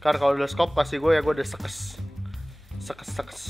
Kar kalau udah scope kasih gue ya gue udah sekes. Sekes sekes.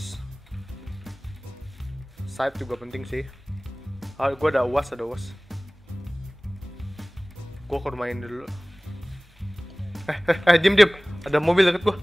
Sight juga penting sih. Ah, gue ada uas ada uas. Gue ke rumah ini dulu. Eh, eh, eh, diem diem. Ada mobil deket gue.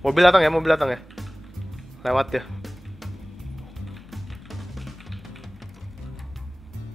Mobil datang ya, mobil datang ya. Lewat ya.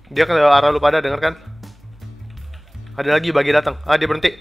Dia ke arah lu pada denger kan? Ada lagi bagi datang. Ah dia berhenti.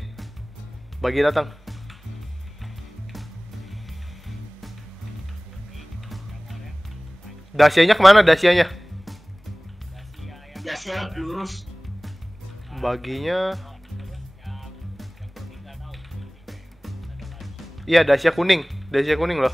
Bagi datang. Dasianya ke mana dasianya? Jasnya lurus. Baginya Iya dasia kuning, dasia kuning loh.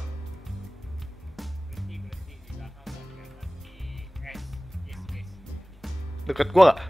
Deket gua gak?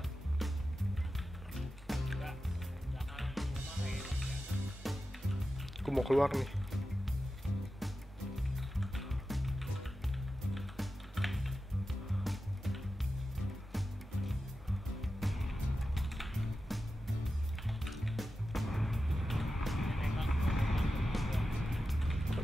Aku mau keluar nih.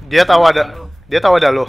Dia tahu ada, dia tahu ada lo.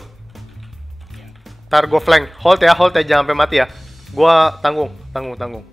Tar gua flank, hold ya, hold ya, jangan sampai mati ya. Gua tanggung, tanggung, tanggung.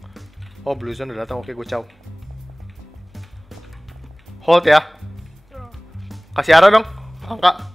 Oh, Blue Zone udah datang, oke gua caw. Hold ya. Kasih arah dong, angka.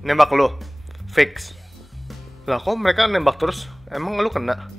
Nembak lo, fix. Lah kok mereka nembak terus? Emang lu kena?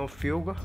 No view gua.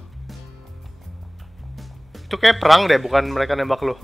Itu kayak perang deh, bukan mereka nembak lu.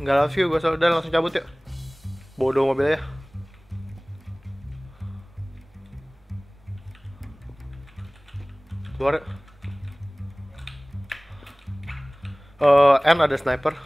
Enggak ada view gua, so udah langsung cabut ya. Bodoh mobilnya. Keluar ya. Eh, N ada sniper.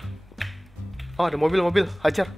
Oh, ada mobil-mobil, hajar.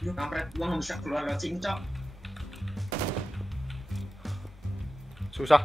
Lu kampret, gua nggak bisa keluar sini, Susah.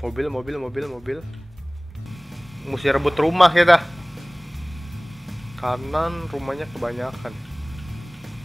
Mobil, mobil, mobil, mobil. Mesti rebut rumah kita. Kanan rumahnya kebanyakan.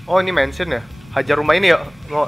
Oh, ini mansion ya? Hajar rumah ini ya? Mau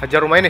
Hajar rumah ini.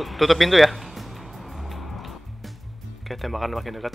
Tu- Tutup pintu ya. Oke, tembakan makin dekat.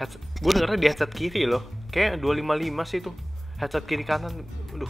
Headset, gue dengernya di headset kiri loh. Kayak 255 sih itu. Headset kiri kanan. Aduh.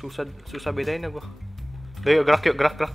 Susah susah bedainnya gue Udah yuk gerak yuk gerak gerak.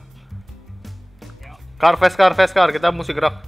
Car fast car fast car. Kita mesti gerak.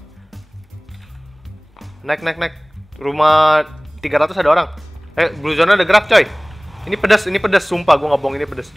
Naik naik naik. Rumah 300 ada orang. Eh Blue Zone ada gerak coy. Ini pedas ini pedas Sumpah gue nggak bohong ini pedas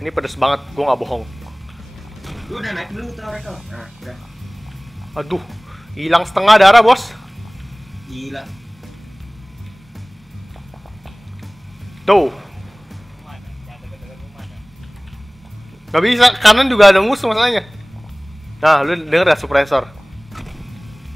Ini pedas banget. Gue nggak bohong. Udah naik dulu tuh. Nah. Aduh Hilang setengah darah bos Gila. Tuh. Gak bisa, kanan juga ada musuh masalahnya. Nah, lu denger gak suppressor?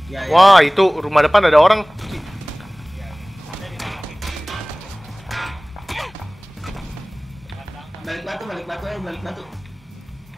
Ya, ya. Wah, itu rumah depan ada orang. Balik batu, balik batu aja, balik batu.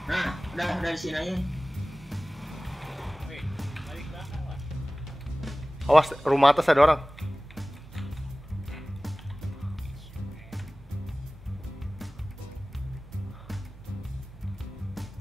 Nah, udah udah di sini aja. Awas, rumah atas ada orang.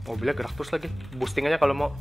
Mobilnya gerak terus lagi. Boosting aja kalau mau.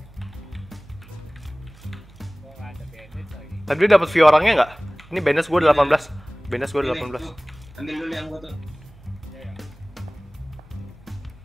Tadi dia dapat view orangnya nggak? Ini Benes gue 18. Benes gue Ini, 18. tuh. Ambil dulu yang gua tuh.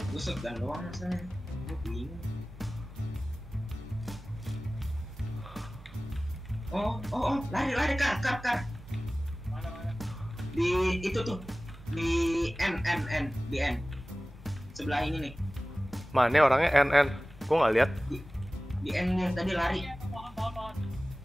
Gua shotgun doang rasanya. Gua bingung. Oh, oh, oh, lari, lari, kar, kar, kar. Di itu tuh, di N, N, N, di N. Sebelah ini nih, Mana orangnya NN? Gue nggak lihat. di N nih tadi lari.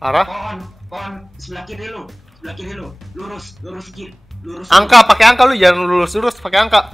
Arah? Pohon, pohon sebelah kiri lu, sebelah kiri lu, lurus, lurus kiri, lurus. Angka, pakai angka lu jangan lurus lurus, pakai angka.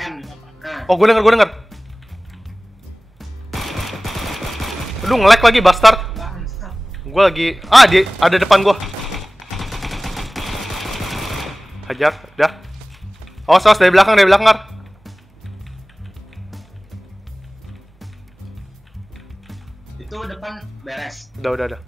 N. Nah, Oh, gue denger, gue denger. Aduh, nge-lag lagi, bastard. Gue lagi... Ah, dia ada depan gue. Hajar, dah. Awas, awas dari belakang, dari belakang, Kar. Itu depan beres. Udah, udah, udah.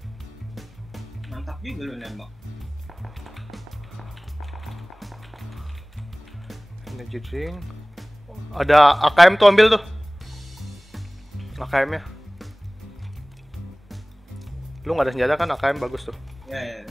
Mantap juga lu nembak. Energy drink. Ada AKM tuh ambil tuh. AKM nya. Lu nggak ada senjata kan AKM bagus tuh. Ya, ya. ya.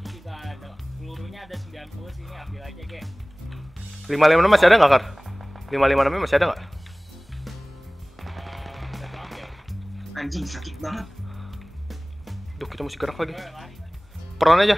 Ini juga ada pelurunya ada 90 sini ambil aja ge 556 masih ada nggak Kar? 556 masih ada nggak? Anjing sakit banget. Duh kita mesti gerak lagi. Pron aja.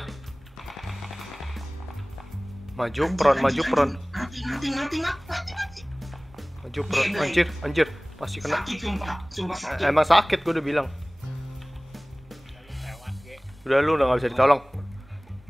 Maju Anjing, pron, anjing, maju anjing. pron, Mati, mati, mati, mati, mati, mati. maju pron. Iya, Anjir, anjir. Pasti kena. Sakit sumpah, sumpah sakit. Eh, Emang sakit gue udah bilang. Udah lu udah nggak bisa ditolong.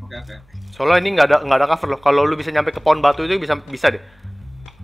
Oke, oke. Soalnya ini nggak ada nggak ada cover loh. Kalau lu bisa nyampe ke pohon batu itu bisa bisa deh.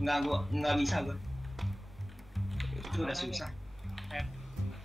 Enggak gua, enggak bisa gua. Itu udah susah.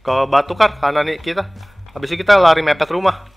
Ke batu kan kanan nih kita. Habis itu kita lari mepet rumah.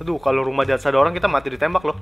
Aduh, kalau rumah atas ada orang kita mati ditembak loh.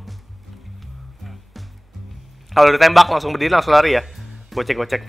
Kalau ditembak langsung berdiri langsung lari ya. Gocek gocek.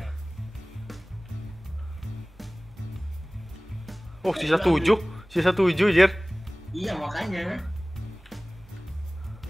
Oh, sisa tujuh, sisa tujuh, Jir. Iya makanya.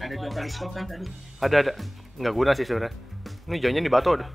Ada dua kali skop kan tadi. Ada ada. Nggak guna sih sebenarnya. Ini jauhnya di batu nggak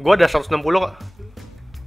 Gua ada 160 kok.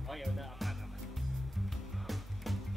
oh ya udah aman aman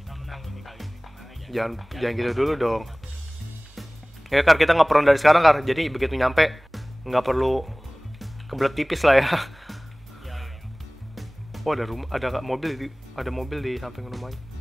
kita menang ini kali ini tenang aja Jangan jangan gitu dulu dong. Ya Kar, kita nggak perlu dari sekarang Kar. Jadi begitu nyampe nggak perlu kebelet tipis lah ya. Iya, iya. Oh ada rumah, ada mobil di, ada mobil di samping rumahnya.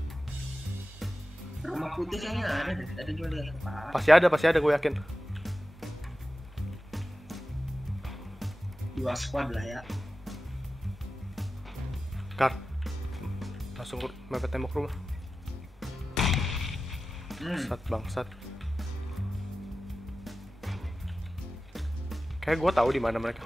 Rumah putih kayaknya ada deh. Ada juga di atas kepala. Pasti ada, pasti ada gue yakin. Dua squad lah ya. Kar, langsung mepet tembok rumah. Hmm. Sat bangsat. Kayak gue tahu di mana mereka.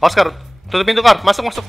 Oscar, tutup pintu Kar, masuk masuk.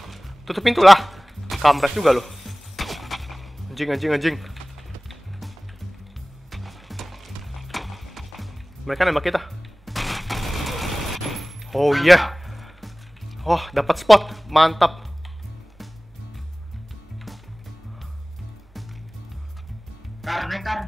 Tutup pintu lah. Kampret juga lo. Anjing anjing anjing. Mereka nembak kita. Oh iya. Oh, dapat spot. Mantap. Kar, naik kar.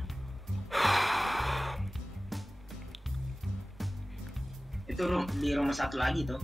Itu rum di rumah satu lagi tuh.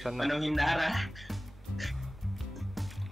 Sana. Penuhin darah.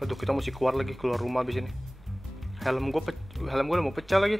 Aduh, kita mesti keluar lagi, keluar rumah abis ini. Helm gue helm gue udah mau pecah lagi.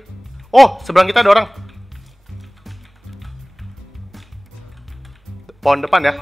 Oh, seberang kita ada orang. Pohon depan ya.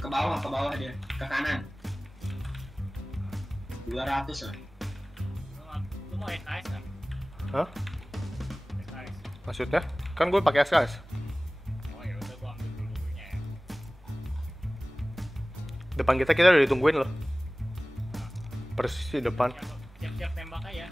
Ke bawah, ke bawah dia. Ke kanan. 200 lah. Lu, mau SKS kan? Hah? SKS. Maksudnya? Kan gue pakai SKS. Oh ya udah gua ambil pelurunya ya. Depan kita kita udah ditungguin loh. Persis di depan. Siap- Siap-siap tembak aja.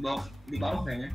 Di bawah, di bawah kayaknya.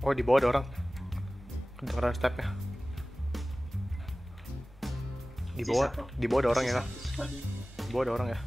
Oh, di bawah ada orang. Kedengeran stepnya. Di bawah, di bawah ada orang ya kan? Dia. Di bawah ada orang ya.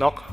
Knock.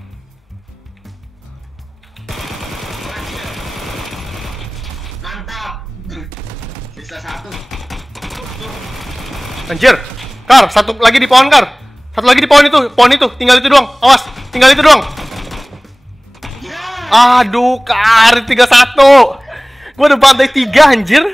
mantap. Sisa satu. Anjir. Kar, satu lagi di pohon, Kar. Satu lagi di pohon itu, pohon itu. Tinggal itu doang. Awas, tinggal itu doang. Ya. Aduh, Kar, 31. Gua udah bantai 3 anjir.